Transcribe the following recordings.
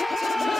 Yeah.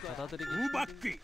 片手でウバック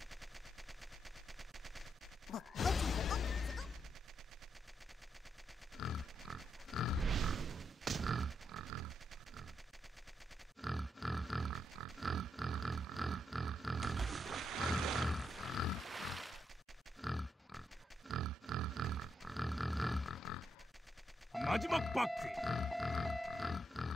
マジマックバック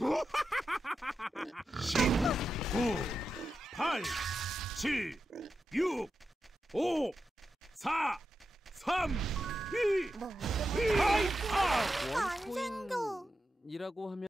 8, 7, 6, 5, 4, 3, 2, 뭐, 1, 아! 안 생겨. 이라고 하면